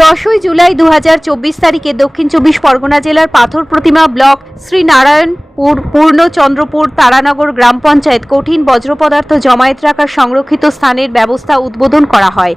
দশই জুলাই দু হাজার চব্বিশ তারিখে দক্ষিণ চব্বিশ পরগনা জেলার পাথর প্রতিমা ব্লক শ্রীনারায়ণপুর, পূর্ণচন্দ্রপুর, তারানগর গ্রাম পঞ্চায়েত কঠিন বজ্র পদার্থ জমায়েত রাখার সংরক্ষিত স্থানের ব্যবস্থা উদ্বোধন করা হয়।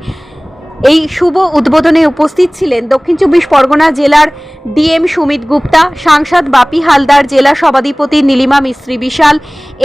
এই শুভ উদ্বোধনে উপস্থিত ছিলেন দক্ষিণ চব্বিশ পরগনা জেলার ডিএম সুমিত গুপ্তা, সাংসদ বাপি হালদার, জেলা সভাধিপতি Nilima Mistri Bishal,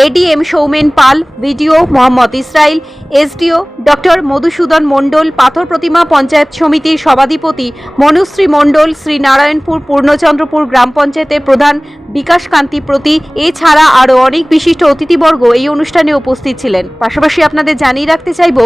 ADM Soumen Pal, BDO Mohammad Israil, SDO doctor Madhusudan Mondal, Pathar Pratima panchayat সমিতির সভাধিপতি মনুশ্রী মণ্ডল শ্রীনারায়ণপুর পূর্ণচন্দ্রপুর গ্রাম পঞ্চায়েতের প্রধান বিকাশ কান্তি প্রতি। এছাড়া আরও অনেক বিশিষ্ট অতিথিবর্গ এই অনুষ্ঠানে উপস্থিত ছিলেন। পাশাপাশি আপনাদের জানিয়ে রাখতে চাইব,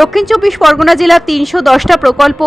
দক্ষিণ চব্বিশ পরগনা জেলার তিনশো দশটা প্রকল্প,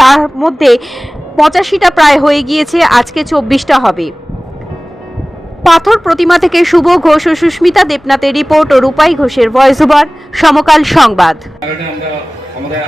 তার মধ্যে পঁচাশিটা প্রায় হয়ে গিয়েছে, আজকে চব্বিশটা হবে। পাথর প্রতিমা থেকে শুভ ঘোষ ও সুস্মিতা দেবনাথের রিপোর্ট ও রূপাই ঘোষের ভয়েস ওভার সমকাল সংবাদ। আমাদের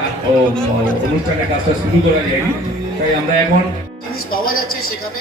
অনুষ্ঠানের কাজটা শুরু করা যায়নি তাই আমরা এখন জিনিস পাওয়া যাচ্ছে সেখানে।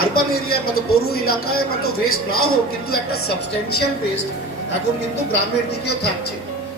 আরবান এরিয়ার মতো বড় এলাকায় মতো ওয়েস্ট না হোক কিন্তু একটা সাবস্টেন্সিয়াল ওয়েস্ট এখন কিন্তু গ্রামের দিকেও থাকছে।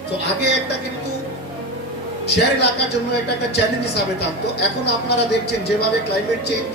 তো আগে একটা কিন্তু শহর এলাকার জন্য এটা একটা চ্যালেঞ্জ হিসাবে থাকতো এখন আপনারা দেখছেন যেভাবে ক্লাইমেট চেঞ্জ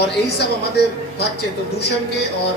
আর এই সব আমাদের থাকছে তো দূষণকে আর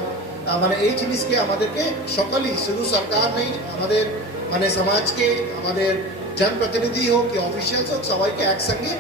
মানে এই জিনিসকে আমাদেরকে সকলেই শুধু সরকার নেই আমাদের মানে সমাজকে আমাদের জনপ্রতিনিধি হোক কি অফিসিয়ালস হোক সবাইকে একসঙ্গে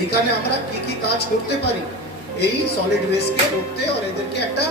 এখানে আমরা কি কি কাজ করতে পারি এই সলিড ওয়েস্টকে রুখতে আর এদেরকে একটা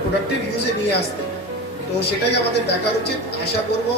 প্রোডাক্টিভ ইউজে নিয়ে আসতে তো সেটাই আমাদের দেখার উচিত আশা করব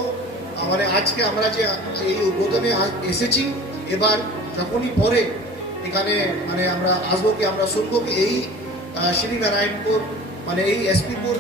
মানে আজকে আমরা যে এই উদ্বোধনে এসেছি এবার যখনই পরে এখানে মানে আমরা আসব কি, আমরা শুনব কি, এই শ্রীনারায়ণপুর মানে এই এসপিপুর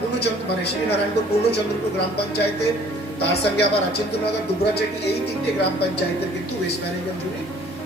পূর্ণচন্দ্র মানে শ্রীনারায়ণপুর, পূর্ণচন্দ্রপুর গ্রাম পঞ্চায়েতের তার সঙ্গে আবার আচিন্দ্রনগর দুবরাচাটি এই তিনটে গ্রাম পঞ্চায়েতের কিন্তু ওয়েস্ট ম্যানেজমেন্ট জুড়ে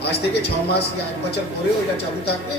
আজ থেকে ছ মাস বা এক বছর পরেও এটা চালু থাকবে।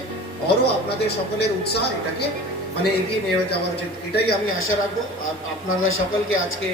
আরও আপনাদের সকলের উৎসাহ এটাকে মানে এগিয়ে নিয়ে যাওয়ার উচিত এটাই আমি আশা রাখব। আর আপনারা সকলকে আজকে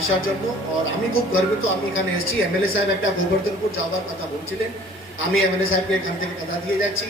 আসার জন্য। আর আমি খুব গর্বিত, আমি এখানে এসেছি। এমএলএ সাহেব একটা গোবর্ধনপুর যাওয়ার কথা বলছিলেন। আমি এম এ সাহেবকে এখান থেকে কথা দিয়ে যাচ্ছি।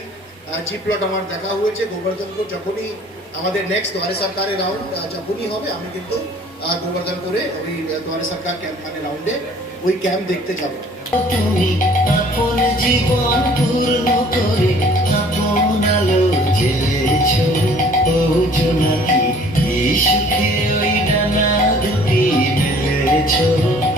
জি প্লট আমার দেখা হয়েছে গোবর্ধনপুর যখনই আমাদের নেক্সট দুয়ারে সরকারের রাউন্ড যখনই হবে আমি কিন্তু আহ, গোবর্ধনপুরে ওই দোয়ারে সরকার ক্যাম্প মানে রাউন্ডে ওই ক্যাম্প দেখতে যাব। তুমি জীবন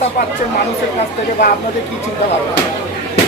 আশা পাচ্ছেন মানুষের কাছ থেকে বা আপনাদের কি চিন্তা ভাবনা?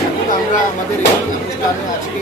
এখন আমরা আমাদের এই অনুষ্ঠানে আজকে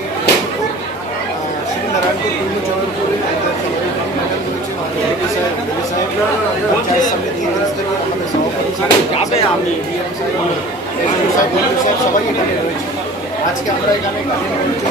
শ্রীনারায়ণপুর পূর্ণচন্দ্রপুরে আমাদের ম্যাডাম রয়েছেন আমাদের থেকে সভাপতি যাবে আমি সাহেব। সবাই এখানে রয়েছে আজকে আমরা এখানে কালীন মঞ্চ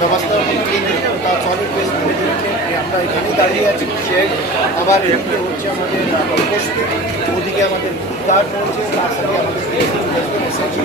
ব্যবস্থাপনা কেন্দ্রে বা সলিড ওয়েস্ট ম্যানেজমেন্টে আমরা এখানে দাঁড়িয়ে আছি শেড আবার এদিকে হচ্ছে আমাদের কম্পোস্ট ওদিকে আমাদের গার্ড রয়েছে তার সাথে আমাদের SHG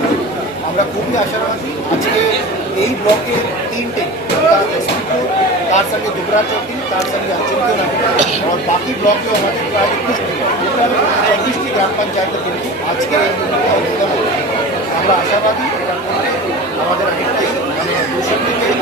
আমরা খুবই আশাবাদী। আজকে এই ব্লকে তিনটে, তার এসপিপুর তার সঙ্গে দুবরা চৌকি তার সঙ্গে অচিন্ত আর বাকি ব্লকেও আমাদের প্রায় একুশটি টোটাল একত্রিশটি গ্রাম পঞ্চায়েত কিন্তু আজকে এই মুহূর্তে অবদান রাখছে। আমরা আশাবাদী। এটা করলে আমাদের অনেকটাই মানে দূষণ থেকে আমরা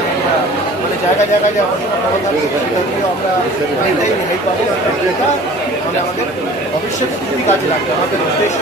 মানে জায়গায় জায়গায় যে আবর্জনা পাওয়া থাকে আমরা অনেকটাই রেহাই পাবো এটা মানে আমাদের ভবিষ্যতে খুবই কাজে লাগবে। আমাদের উদ্দেশ্য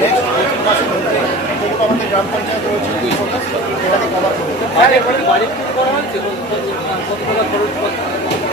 নেক্সট মাসের মধ্যে আমাদের গ্রাম পঞ্চায়েত রয়েছে দুই ফোকাস এটাকে কভার করবে।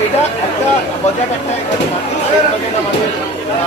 এটা একটা বাজেট একটা এখানে মাটি সেই আমাদের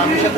মিশন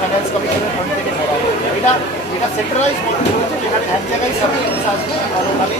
ফাইন্যান্স কমিশনের ফান্ড থেকে করা। এটা এটা সেন্ট্রালাইজ মডেল রয়েছে যেখানে এক জায়গায় সবই জিনিস আসবে আর ওখানে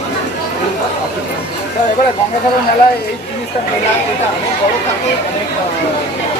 স্যার এবারে গঙ্গাসাগর মেলায় এই জিনিসটা মেলা এটা অনেক বড় থাকে অনেক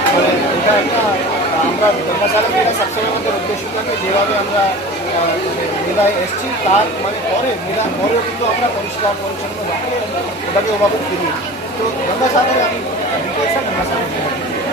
মানে এটা একটা আমরা গঙ্গাসাগর মেলা সবসময় আমাদের উদ্দেশ্য থাকে যেভাবে আমরা মেলায় এসছি তার মানে পরে মেলা পরেও কিন্তু আমরা পরিষ্কার পরিচ্ছন্ন রাখি ওটাকে ওভাবে দিই। তো গঙ্গাসাগরে আমি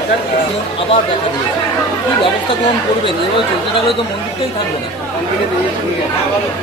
এটার সিম আবার দেখা দিয়েছে। কি ব্যবস্থা গ্রহণ করবেন? এভাবে চলতে থাকলে তো মন্দিরটাই থাকবে না।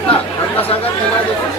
না গঙ্গাসাগর মেলা দেখুন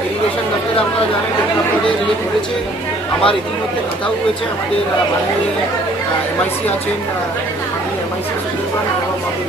আপনারা জানেন দুর্গাপুরে ইয়ে করেছে। আমার ইতিমধ্যে কথাও হয়েছে, আমাদের মাননীয় এমআইসি আছেন এমআইসি সুন্দরবন এবং মানে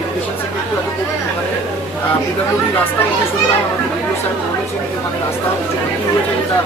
পিডব্লিউডি রাস্তা হচ্ছে শুনলাম, আমাদের বিডিও স্যার বলেছেন যে মানে রাস্তা ক্ষতি হয়েছে যেটা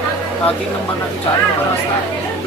তিন নম্বর নাকি চার নম্বর রাস্তা।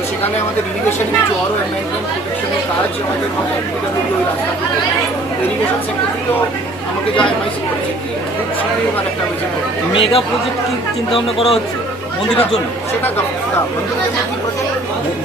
তো সেখানে আমাদের ইরিগেশন কিছু আরও অ্যামেন্ডমেন্ট প্রোটেকশনের কাজ আমাদের ইরিগেশন সেক্রেটারি তো আমাকে যা এমআইসি করেছে কি খুব শীঘ্রই একটা হয়েছে। মেগা প্রজেক্ট কি চিন্তা ভাবনা করা হচ্ছে মন্দিরের জন্য? সেটা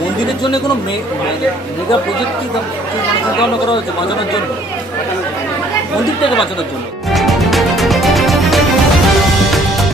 মন্দিরের জন্য কোনো মেগা প্রজেক্ট কি কি মানে চিন্তা ভাবনা করা হচ্ছে বাঁচানোর জন্য। মন্দিরটাকে বাঁচানোর জন্য।